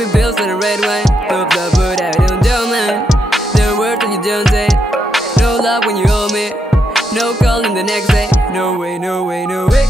me red wine. I don't man words you don't say. No love when you me. No calling the next day. No way, no way, no way.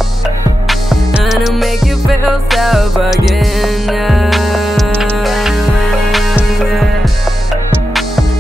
I make you feel so again.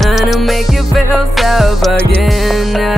I don't make you feel so again.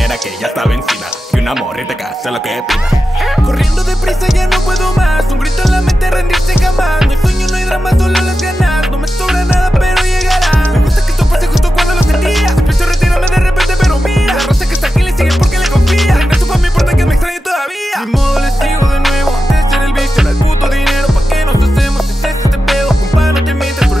Una cuponera que ya está vencida Y un amor y te casa lo que pida. Corriendo deprisa ya no puedo más Un grito en la mente, rendirse jamás. No hay sueño, no hay drama, solo las ganas No me sobra nada, pero llegará. Me gusta que esto pase justo cuando lo sentía. Siempre se retírame de repente, pero mira. La rosa que está aquí le sigue porque le confía. Regreso pa' mí, importa que me extrañe todavía. Ni modo, le sigo de nuevo. Antes era el vicio, era el puto dinero. ¿Pa' qué nos hacemos? Si es este pedo Compa, no te mientes, por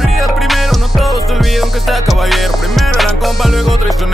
primero No todos se olvidan aunque sea caballero. Primero eran compas, luego traicioneros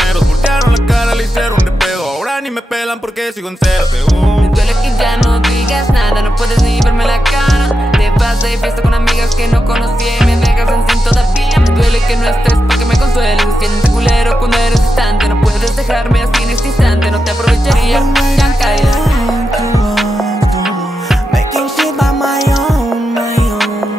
hablan porque soy un CPU. Me duele que ya no digas nada, no puedes ni verme la cara. Te vas de fiesta con amigas que no conocí y me dejas en sin todavía. Me duele que no estés para que me consueles. Siente culero cuando eres distante, no puedes dejarme así en este instante, no te